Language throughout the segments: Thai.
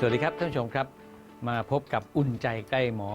สวัสดีครับท่านผู้ชมครับ มาพบกับอุ่นใจใกล้หมอ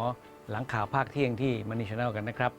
หลังข่าวภาคเที่ยงที่มันิชแนลกันนะครับ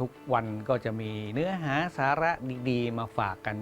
ทุกวันก็จะมีเนื้อหาสาระดีๆ มาฝากกัน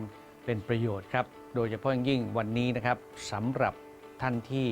เป็นประโยชน์ครับ โดยเฉพาะยิ่งวันนี้นะครับสำหรับท่านที่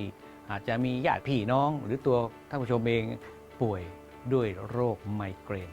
อาจจะมีญาติพี่น้อง หรือตัวท่านผู้ชมเองป่วยด้วยโรคไมเกรน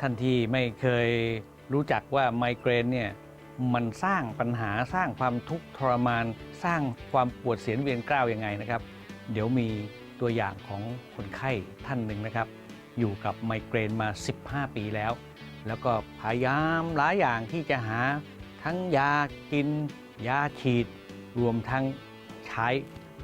ท่านที่ไม่เคยรู้จักว่าไมเกรนเนี่ย มันสร้างปัญหาสร้างความทุกข์ทรมาน สร้างความปวดเสียนเวียนกล้าวยังไงนะครับ เดี๋ยวมีตัวอย่างของคนไข้ท่านหนึ่งนะครับ อยู่กับไมเกรนมา 15 ปีแล้ว แล้วก็พยายามหลายอย่างที่จะหาทั้งยากิน ยาฉีด รวมทั้งใช้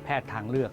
แพทย์ทางเลือก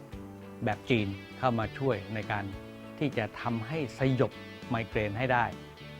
แบบจีนเข้ามาช่วยในการที่จะทำให้สยบไมเกรนให้ได้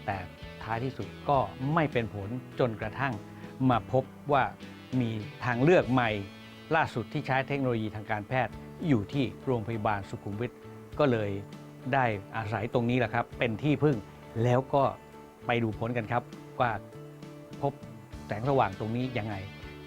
แต่ท้ายที่สุดก็ไม่เป็นผลจนกระทั่ง มาพบว่ามีทางเลือกใหม่ ล่าสุดที่ใช้เทคโนโลยีทางการแพทย์อยู่ที่โรงพยาบาลสุขุมวิทก็เลยได้อาศัยตรงนี้แหละครับ เป็นที่พึ่งแล้วก็ไปดูผลกันครับ ว่าพบแสงสว่างตรงนี้ยังไง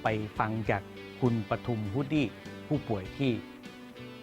ไปฟังจากคุณปทุมพุดดี้ผู้ป่วยที่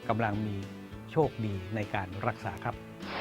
กำลังมีโชคดีในการรักษาครับ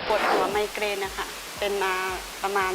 ปวดหัวไมเกรนนะคะเป็นมาประมาณ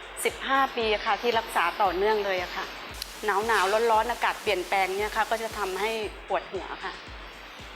10 15 ปีค่ะที่รักษาต่อเนื่องเลยอะค่ะ หนาวหนาวร้อนร้อนอากาศเปลี่ยนแปลงเนี่ยค่ะก็จะทำให้ปวดหัวค่ะ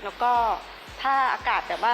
แล้วก็ถ้าอากาศแบบว่า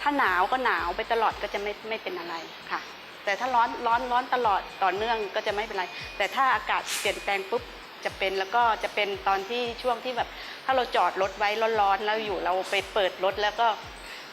ถ้าหนาวก็หนาวไปตลอดก็จะไม่ไม่เป็นอะไรค่ะ แต่ถ้าร้อนร้อนร้อนตลอดต่อเนื่องก็จะไม่เป็นไร แต่ถ้าอากาศเปลี่ยนแปลงปุ๊บจะเป็นแล้วก็จะเป็นตอนที่ช่วงที่แบบ ถ้าเราจอดรถไว้ร้อนๆแล้วอยู่เราไปเปิดรถแล้วก็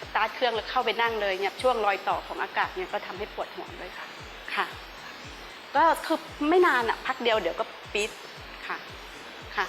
สตาร์ทเครื่องแล้วเข้าไปนั่งเลยเนี่ยช่วงรอยต่อของอากาศเนี่ยก็ทำให้ปวดหัวเลยค่ะค่ะ ก็คือไม่นานอะพักเดียวเดี๋ยวก็ปี๊ด ค่ะ ค่ะ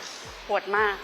ปวดมาก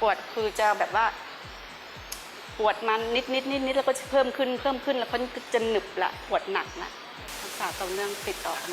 ปวดคือจะแบบว่า ปวดมันนิดนิดนิดนิดแล้วก็จะเพิ่มขึ้นเพิ่มขึ้นแล้วก็จะหนึบละปวดหนักละรักษาต่อเนื่องติดต่อกัน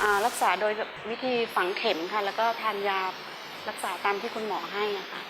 อ่ารักษาโดยวิธีฝังเข็มค่ะ แล้วก็ทานยารักษาตามที่คุณหมอให้นะคะ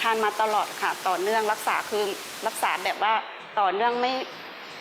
ทานมาตลอดค่ะ ต่อเนื่องรักษาคือรักษาแบบว่าต่อเนื่องไม่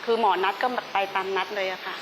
คือหมอนัดก็ไปตามนัดเลยอะค่ะ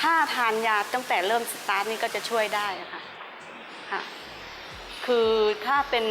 ถ้าทานยาตั้งแต่เริ่มสตาร์ทนี่ก็จะช่วยได้ะค่ะ ค่ะ คือถ้าเป็น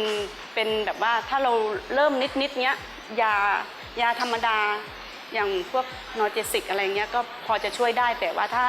เป็นแบบว่าถ้าเราเริ่มนิดนิดเนี้ยยายาธรรมดาอย่างพวกนอร์เจสิกอะไรเงี้ยก็พอจะช่วยได้แต่ว่าถ้า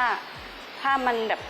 ถ้ามันแบบ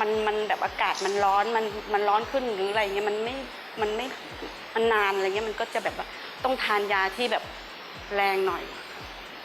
มันมันแบบอากาศมันร้อนมันมันร้อนขึ้นหรืออะไรเงี้ยมันไม่มันไม่มันนานอะไรเงี้ยมันก็จะแบบว่าต้องทานยาที่แบบแรงหน่อย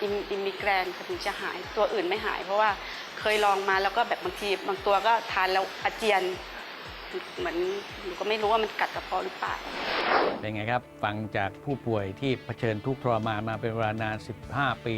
อิมอิมิแกรนถึงจะหายตัวอื่นไม่หาย เพราะว่าเคยลองมาแล้วก็แบบบางทีบางตัวก็ทานแล้วอาเจียน เหมือนหนูก็ไม่รู้ว่ามันกัดกระเพาะหรือเปล่า เป็นไงครับ ฟังจากผู้ป่วยที่เผชิญทุกข์ทรมานมาเป็นเวลานาน 15 ปี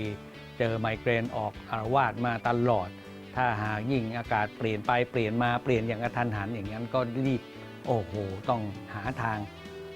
เจอไมเกรนออกอารวาสมาตลอด ถ้าหากยิ่งอากาศเปลี่ยนไปเปลี่ยนมาเปลี่ยนอย่างกระทันหันอย่างนั้นก็รีบโอ้โห ต้องหาทาง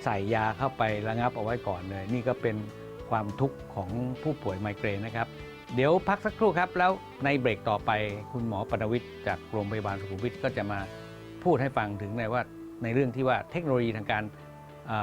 ใส่ยาเข้าไประงับเอาไว้ก่อนเลย นี่ก็เป็นความทุกข์ของผู้ป่วยไมเกรนนะครับ เดี๋ยวพักสักครู่ครับ แล้วในเบรกต่อไปคุณหมอปนวิทย์จากโรงพยาบาลสุขุมวิทก็จะมา พูดให้ฟังถึงในว่าในเรื่องที่ว่าเทคโนโลยีทางการ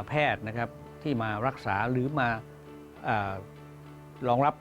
แพทย์นะครับที่มารักษาหรือมาอารองรับ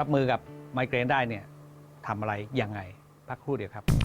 รับมือกับไมเกรนได้เนี่ยทำอะไรยังไงพักครู่เดียวครับ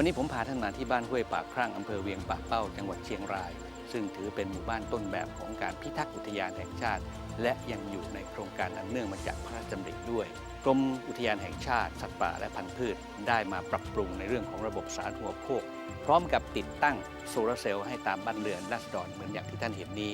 วันนี้ผมพาท่านมาที่บ้านห้วยปากครั่งอำเภอเวียงป่าเป้าจังหวัดเชียงราย ซึ่งถือเป็นหมู่บ้านต้นแบบของการพิทักษ์อุทยานแห่งชาติ และยังอยู่ในโครงการอันเนื่องมาจากพระราชดำริด้วยกรมอุทยานแห่งชาติ สัตว์ป่าและพันธุ์พืช ได้มาปรับปรุงในเรื่องของระบบสาธารณูปโภค พร้อมกับติดตั้งโซลาร์เซลล์ให้ตามบ้านเรือนราษฎรเหมือนอย่างที่ท่านเห็นนี้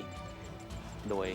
โดย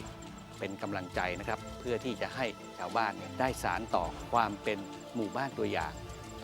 เป็นกำลังใจนะครับ เพื่อที่จะให้ชาวบ้านได้สารต่อความเป็นหมู่บ้านตัวอย่าง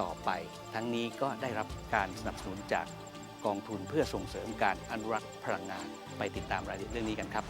ต่อไป ทั้งนี้ก็ได้รับการสนับสนุนจากกองทุนเพื่อส่งเสริมการอนุรักษ์พลังงาน ไปติดตามรายละเอียดเรื่องนี้กันครับ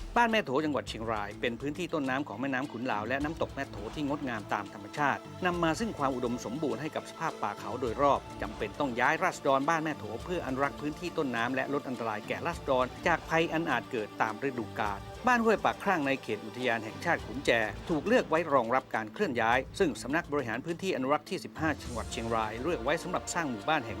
บ้านแม่โถจังหวัดเชียงราย เป็นพื้นที่ต้นน้ำของแม่น้ำขุนลาวและน้ำตกแม่โถที่งดงามตามธรรมชาตินำมาซึ่งความอุดมสมบูรณ์ให้กับสภาพป่าเขาโดยรอบจำเป็นต้องย้ายราษฎรบ้านแม่โถเพื่ออนุรักษ์พื้นที่ต้นน้ำและลดอันตรายแก่ราษฎรจากภัยอันอาจเกิดตามฤดูกาล บ้านห้วยปากครั่งในเขตอุทยานแห่งชาติขุนแจ ถูกเลือกไว้รองรับการเคลื่อนย้าย ซึ่งสำนักบริหารพื้นที่อนุรักษ์ที่ 15 จังหวัดเชียงราย เลือกไว้สำหรับสร้างหมู่บ้านแห่ง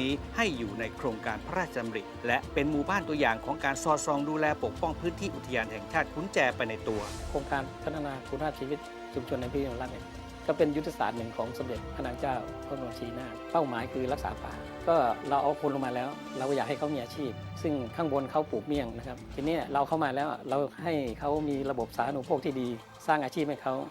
นี้ ให้อยู่ในโครงการพระราชดำริ และเป็นหมู่บ้านตัวอย่างของการสอดส่องดูแลปกป้องพื้นที่อุทยานแห่งชาติขุนแจไปในตัว โครงการพัฒนาคุณภาพชีวิตชุมชนในพื้นที่อนุรักษ์เนี่ยก็เป็นยุทธศาสตร์หนึ่งของสมเด็จพระนางเจ้าพระบรมชีนาถเป้าหมายคือรักษาป่า ก็เราเอาคนลงมาแล้ว เราก็อยากให้เขามีอาชีพ ซึ่งข้างบนเขาปลูกเมี่ยงนะครับ ทีนี้เราเข้ามาแล้วเราให้เขามีระบบสาธารณูปโภคที่ดี สร้างอาชีพให้เขา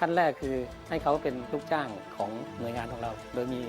ขั้นแรกคือให้เขาเป็นลูกจ้างของหน่วยงานของเรา โดยมี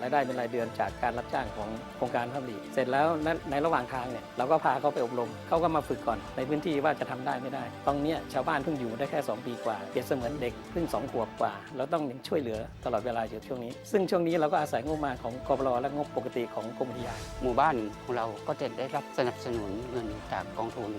รายได้เป็นรายเดือนจากการรับจ้างของโครงการพับลีเสร็จแล้วในระหว่างทางเนี่ยเราก็พาเขาไปอบรมเขาก็มาฝึกก่อน ในพื้นที่ว่าจะทำได้ไม่ได้ ตรงนี้ชาวบ้านเพิ่งอยู่ได้แค่ 2 ปีกว่าเปรียบเสมือนเด็กเพิ่ง2ขวบกว่า เราต้องช่วยเหลือตลอดเวลาอยู่ช่วงนี้ ซึ่งช่วงนี้เราก็อาศัยงบมาของกบลและงบปกติของกรมอุทยานหมู่บ้านของเราก็จะได้รับสนับสนุนเงินจากกองทุน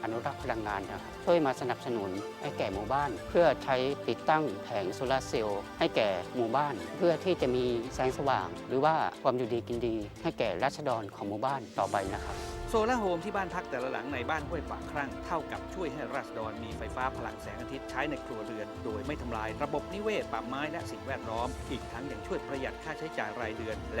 อนุรักษ์พลังงานนะครับช่วยมาสนับสนุนให้แก่หมู่บ้าน เพื่อใช้ติดตั้งแผงโซลาร์เซลล์ให้แก่หมู่บ้าน เพื่อที่จะมีแสงสว่าง หรือว่าความอยู่ดีกินดี ให้แก่ราษฎรของหมู่บ้านต่อไปนะครับ โซลาร์โฮมที่บ้านพักแต่ละหลังในบ้านห้วยปากครั่งเท่ากับช่วยให้ราษฎรมีไฟฟ้าพลังแสงอาทิตย์ใช้ในครัวเรือน โดยไม่ทำลายระบบนิเวศป่าไม้และสิ่งแวดล้อม อีกทั้งยังช่วยประหยัดค่าใช้จ่ายรายเดือน แล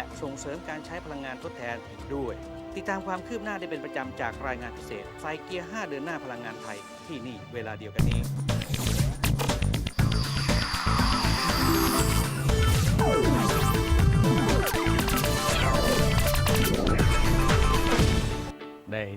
ะส่งเสริมการใช้พลังงานทดแทนอีกด้วย ติดตามความคืบหน้าได้เป็นประจำจากรายงานพิเศษไฟเกียร์ 5 เดือนหน้าพลังงานไทยที่นี่เวลาเดียวกันนี้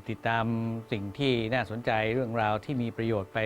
ติดตามสิ่งที่น่าสนใจเรื่องราวที่มีประโยชน์ไป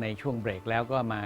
ในช่วงเบรกแล้วก็มา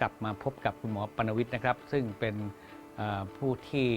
กลับมาพบกับคุณหมอปนวิทย์นะครับ ซึ่งเป็นผู้ที่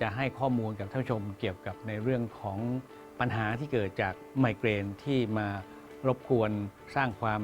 จะให้ข้อมูลกับท่านผู้ชมเกี่ยวกับในเรื่องของปัญหาที่เกิดจากไมเกรนที่มารบกวนสร้างความ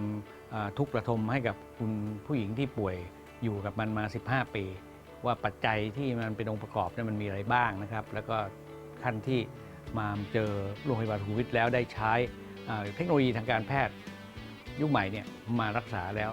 ทุกข์ระทมให้กับคุณผู้หญิงที่ป่วยอยู่กับมันมา 15 ปี ว่าปัจจัยที่มันเป็นองค์ประกอบเนี่ยมันมีอะไรบ้างนะครับ แล้วก็ขั้นที่ มาเจอโรงพยาบาลสุขุมวิทแล้วได้ใช้เทคโนโลยีทางการแพทย์ยุคใหม่เนี่ยมารักษาแล้ว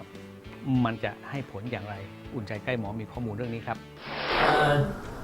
มันจะให้ผลอย่างไร อุ่นใจใกล้หมอมีข้อมูลเรื่องนี้ครับ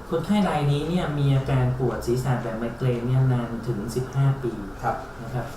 คนไข้รายนี้เนี่ยมีอาการปวดศีรษะแบบไมเกรนเนี่ยนานถึง 15 ปีครับนะครับ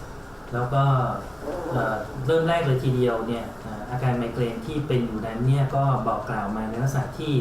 แล้วก็เเริ่มแรกเลยทีเดียวเนี่ยอาการไมเกรนที่เป็นอยู่นั้นเนี่ยก็บอกกล่าวมาในลักษณะที่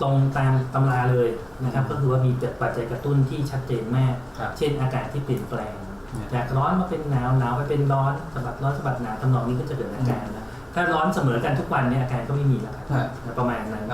ตรงตามตำราเลยนะครับ ก็คือว่ามีปัจจัยกระตุ้นที่ชัดเจนมาก ครับ เช่นอากาศที่เปลี่ยนแปลงเนี่ยจากร้อนมาเป็นหนาวหนาวไปเป็นร้อนสะบัดร้อนสะบัดหนาวทำนองนี้ก็จะเกิดอาการนะถ้าร้อนเสมอกันทุกวันเนี่ยอาการก็ไม่มีแล้วครับ ประมาณนั้น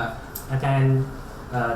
อาการเอ่อ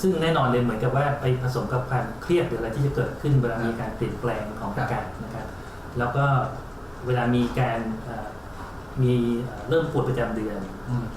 ซึ่งแน่นอนเลยเหมือนกับว่าไปผสมกับความเครียดหรืออะไรที่จะเกิดขึ้นเวลามีการเปลี่ยนแปลงของอากาศนะครับ แล้วก็เวลามีการเอ่อ มีเอ่อเริ่มปวดประจำเดือน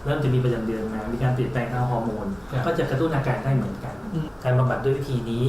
เริ่มจะมีประจำเดือนมามีการเปลี่ยนแปลงทางฮอร์โมนครับก็จะกระตุ้นอาการได้เหมือนกันอืมการบำบัดด้วยวิธีนี้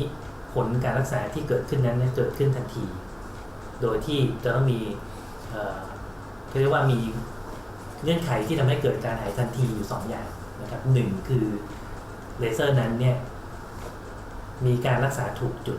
ผลการรักษาที่เกิดขึ้นนั้นเนี่ยเกิดขึ้นทันที โดยที่จะต้องมีเอ่อเขาเรียกว่ามีเงื่อนไขที่ทำให้เกิดการหายทันทีอยู่สองอย่างนะครับหนึ่งคือเลเซอร์นั้นเนี่ยมีการรักษาถูกจุด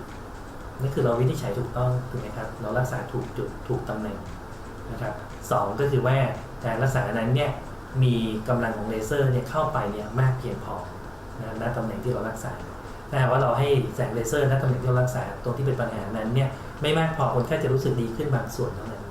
นั่นคือเราวินิจฉัยถูกต้องถูกไหมครับ เรารักษาถูกจุดถูกตำแหน่ง นะครับสองก็คือว่าการรักษานั้นเนี่ยมีกำลังของเลเซอร์เนี่ยเข้าไปเนี่ยมากเพียงพอนะณตำแหน่งที่เรารักษาถ้าว่าเราให้แสงเลเซอร์ณตำแหน่งที่เรารักษาตรงที่เป็นปัญหานั้นเนี่ยไม่มากพอคนแค่จะรู้สึกดีขึ้นบางส่วนเท่านั้น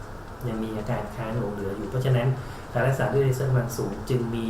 ยังมีอาการค้างหลงเหลืออยู่ เพราะฉะนั้นการรักษาด้วยเลเซอร์กำลังสูง จึงมี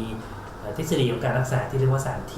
ทฤษฎีของการรักษาที่เรียกว่า 3T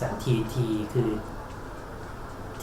3T T คือ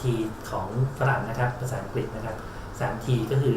T ของฝรั่งนะครับภาษาอังกฤษนะครับ 3T ก็คือ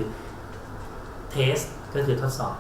test ก็คือทดสอบ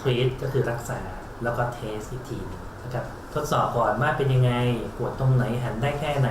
treat ก็คือรักษา แล้วก็ test อีกทีนะครับทดสอบก่อนว่าเป็นยังไงปวดตรงไหนหันได้แค่ไหน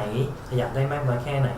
ขยับได้มากน้อยแค่ไหน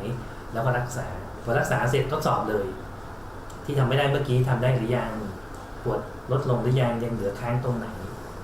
แล้วก็รักษาพอรักษาเสร็จทดสอบเลย ที่ทำไม่ได้เมื่อกี้ทำได้หรือยังปวดลดลงหรือยังยังเหลือค้างตรงไหน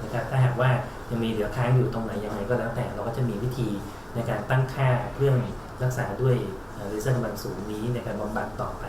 นะครับถ้าหากว่ายังมีเหลือค้างอยู่ตรงไหนยังไงก็แล้วแต่เราก็จะมีวิธีในการตั้งค่าเรื่องรักษาด้วยเอ่อเลเซอร์กำลังสูงนี้ในการบำบัดต่อไป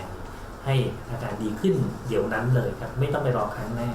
ให้อาการดีขึ้นเดี๋ยวนั้นเลยครับ ไม่ต้องไปรอครั้งหน้า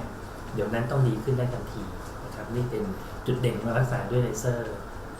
เดี๋ยวนั้นต้องดีขึ้นได้ทันทีนะครับนี่เป็นจุดเด่นของการรักษาด้วยเลเซอร์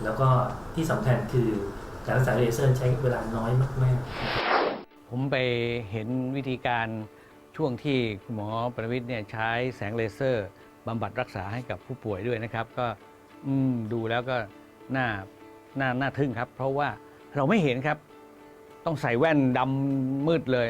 แล้วก็ที่สำคัญคือการรักษาเลเซอร์ใช้เวลาน้อยมากๆ ผมไปเห็นวิธีการช่วงที่คุณหมอประวิทย์เนี่ยใช้แสงเลเซอร์บำบัดรักษาให้กับผู้ป่วยด้วยนะครับ ก็ดูแล้วก็น่าน่าน่าทึ่งครับ เพราะว่าเราไม่เห็นครับ ต้องใส่แว่นดำมืดเลย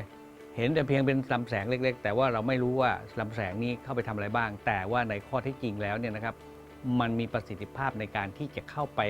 เห็นแต่เพียงเป็นลำแสงเล็ก ๆ แต่ว่าเราไม่รู้ว่าลำแสงนี้เข้าไปทำอะไรบ้าง แต่ว่าในข้อที่จริงแล้วเนี่ยนะครับ มันมีประสิทธิภาพในการที่จะเข้าไป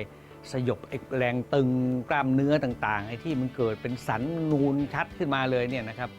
สยบแรงตึงกล้ามเนื้อต่างๆไอ้ที่มันเกิดเป็นสันนูนชัดขึ้นมาเลยเนี่ยนะครับ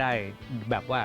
ได้แบบว่า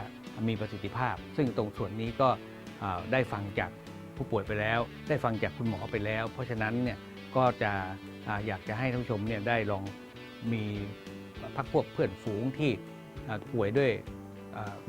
มีประสิทธิภาพ ซึ่งตรงส่วนนี้ก็ได้ฟังจากผู้ป่วยไปแล้ว ได้ฟังจากคุณหมอไปแล้ว เพราะฉะนั้นเนี่ยก็จะอยากจะให้ท่านผู้ชมเนี่ยได้ลองมีพักพวกเพื่อนฝูงที่ ป่วยด้วย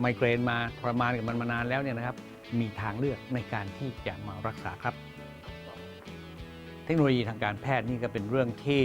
ไมเกรนมาทรมานกับมันมานานแล้วเนี่ยนะครับ มีทางเลือกในการที่จะมารักษาครับ เทคโนโลยีทางการแพทย์นี่ก็เป็นเรื่องที่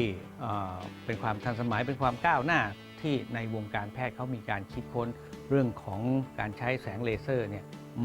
เป็นความทันสมัยเป็นความก้าวหน้าที่ในวงการแพทย์เขามีการคิดค้นเรื่องของการใช้แสงเลเซอร์เนี่ย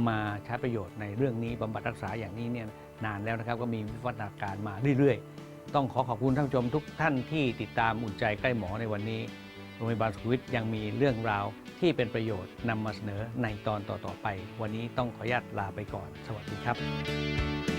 มาใช้ประโยชน์ในเรื่องนี้บำบัดรักษาอย่างนี้เนี่ยนานแล้วนะครับก็มีวิวัฒนาการมาเรื่อยๆ ต้องขอขอบคุณท่านผู้ชมทุกท่านที่ติดตามอุ่นใจใกล้หมอในวันนี้ โรงพยาบาลสุขวิทยังมีเรื่องราวที่เป็นประโยชน์นำมาเสนอในตอนต่อๆไป วันนี้ต้องขออนุญาตลาไปก่อน สวัสดีครับ